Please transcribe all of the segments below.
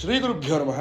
శ్రీ గురుభ్యో నమ.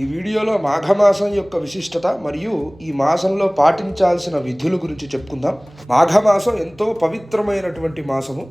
ఈ వీడియోలో మాఘమాసం యొక్క విశిష్టత మరియు ఈ మాసంలో పాటించాల్సిన విధుల గురించి చెప్పుకుందాం. మాఘమాసం ఎంతో పవిత్రమైనటువంటి మాసము.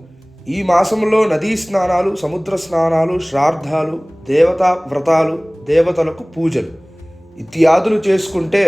ఈ మాసంలో నదీ స్నానాలు సముద్ర స్నానాలు శ్రాద్ధాలు దేవతా వ్రతాలు దేవతలకు పూజలు. ఇత్యాదులు చేసుకుంటే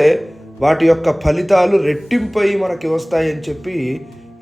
వాటి యొక్క ఫలితాలు రెట్టింపై మనకి వస్తాయని చెప్పి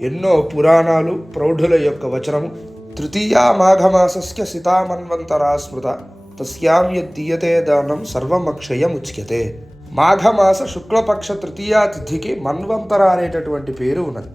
ఎన్నో పురాణాలు ప్రౌఢుల యొక్క వచనము. తృతీయ మాఘమాసస్య సితామన్వంతరా స్మృత తస్యాం యద్దీయతే దానం సర్వమక్షయముచ్యతే మాఘమాస శుక్లపక్ష తృతీయా తిథికి మన్వంతర అనేటటువంటి పేరు ఉన్నది.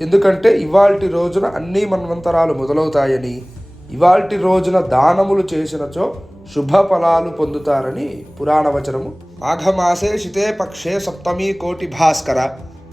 ఎందుకంటే ఇవాల్టి రోజున అన్ని మన్వంతరాలు మొదలవుతాయని ఇవాల్టి రోజున దానములు చేసినచో శుభ ఫలాలు పొందుతారని పురాణవచనము. మాఘమాసే శితే పక్షే సప్తమీ కోటి భాస్కర.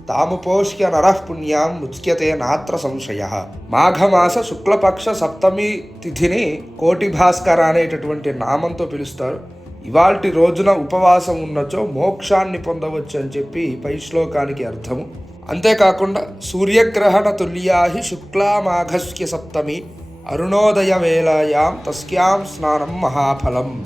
తాముపోష్య నరః పుణ్యాం ముచ్యతే నాత్ర సంశయ. మాఘమాస శుక్లపక్ష సప్తమి తిథిని కోటి భాస్కర అనేటటువంటి నామంతో పిలుస్తారు. ఇవాల్టి రోజున ఉపవాసం ఉన్నచో మోక్షాన్ని పొందవచ్చు అని చెప్పి పై శ్లోకానికి అర్థము. అంతేకాకుండా సూర్యగ్రహణ తుల్యాహి శుక్లామాఘస్య సప్తమి అరుణోదయ వేళాయాం తస్యాం స్నానం మహాఫలం.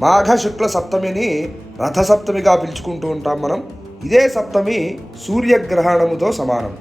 మాఘ శుక్ల సప్తమిని రథసప్తమిగా పిలుచుకుంటూ ఉంటాం మనం. ఇదే సప్తమి సూర్యగ్రహణముతో సమానం.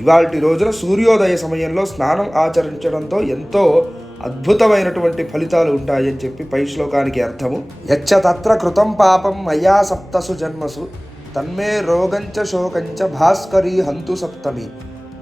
ఇవాల్టి రోజున సూర్యోదయ సమయంలో స్నానం ఆచరించడంతో ఎంతో అద్భుతమైనటువంటి ఫలితాలు ఉంటాయని చెప్పి పై శ్లోకానికి అర్థము. యచ్చ తత్ర కృతం పాపం మయా సప్తసు జన్మసు తన్మే రోగంచ శోకంచ భాస్కరీ హంతు సప్తమి.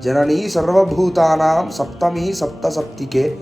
జననీ సర్వభూతానాం సప్తమి సప్త సప్తికే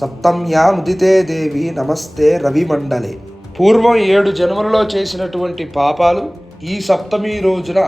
సప్తమ్యాముదితే దేవి నమస్తే రవిమండలే. పూర్వం ఏడు జన్మలలో చేసినటువంటి పాపాలు ఈ సప్తమి రోజున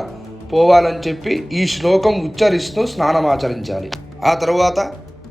పోవాలని చెప్పి ఈ శ్లోకం ఉచ్చరిస్తూ స్నానమాచరించాలి. ఆ తరువాత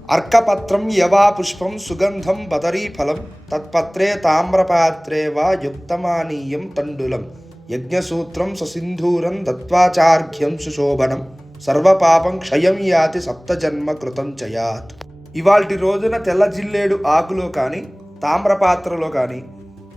అర్కపత్రం యవా పుష్పం సుగంధం బదరీ ఫలం తత్పత్రే తామ్రపాత్రే వా యుక్తమానీయం తండులం యజ్ఞసూత్రం ససింధూరం దత్వాచార్ఘ్యం సుశోభనం సర్వపాపం క్షయం యాతి సప్తజన్మ కృతం చయాత్ ఇవాల్టి రోజున తెల్ల జిల్లేడు ఆకులో కానీ తామ్రపాత్రలో కానీ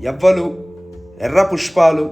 ఎవ్వలు ఎర్ర పుష్పాలు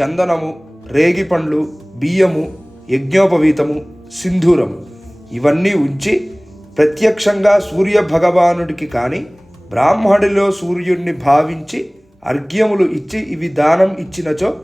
చందనము రేగిపండ్లు బియ్యము యజ్ఞోపవీతము సింధూరము. ఇవన్నీ ఉంచి ప్రత్యక్షంగా సూర్య భగవానుడికి కానీ బ్రాహ్మడిలో సూర్యుడిని భావించి అర్ఘ్యములు ఇచ్చి ఇవి దానం ఇచ్చినచో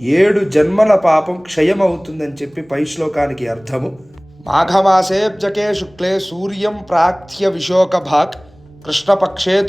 ఏడు జన్మల పాపం క్షయమవుతుందని చెప్పి పై శ్లోకానికి అర్థము. మాఘమాసేబ్జకే శుక్లే సూర్యం ప్రాక్త్య విశోక భాక్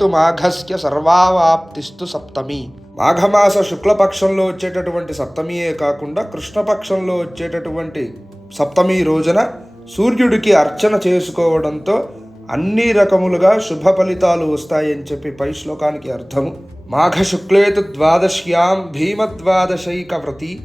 మాఘస్య సర్వావాప్తిస్తు సప్తమి. మాఘమాస శుక్లపక్షంలో వచ్చేటటువంటి సప్తమియే కాకుండా కృష్ణపక్షంలో వచ్చేటటువంటి సప్తమి రోజున సూర్యుడికి అర్చన చేసుకోవడంతో అన్ని రకములుగా శుభ ఫలితాలు వస్తాయని చెప్పి పై శ్లోకానికి అర్థము. మాఘ శుక్లేతు ద్వాదశ్యాం భీమద్వాదశైక వ్రతి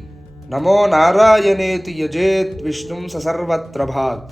నమో నారాయణేతి యజేత్ విష్ణుం ససర్వత్ర భాగ్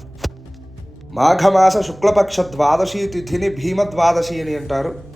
మాఘమాస శుక్లపక్ష ద్వాదశి తిథిని భీమద్వాదశి అని అంటారు.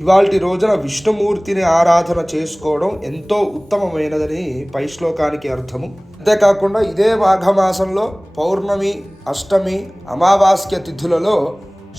ఇవాళ రోజున విష్ణుమూర్తిని ఆరాధన చేసుకోవడం ఎంతో ఉత్తమమైనదని పై శ్లోకానికి అర్థము. అంతేకాకుండా ఇదే మాఘమాసంలో పౌర్ణమి అష్టమి అమావాస్య తిథులలో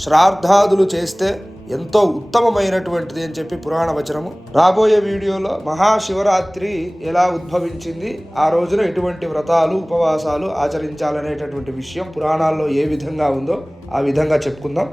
శ్రాద్ధాదులు చేస్తే ఎంతో ఉత్తమమైనటువంటిది అని చెప్పి పురాణ వచనము. రాబోయే వీడియోలో మహాశివరాత్రి ఎలా ఉద్భవించింది ఆ రోజున ఎటువంటి వ్రతాలు ఉపవాసాలు ఆచరించాలనేటటువంటి విషయం పురాణాల్లో ఏ విధంగా ఉందో ఆ విధంగా చెప్పుకుందాం.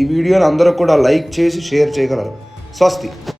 ఈ వీడియోని అందరూ కూడా లైక్ చేసి షేర్ చేయగలరు. స్వస్తి.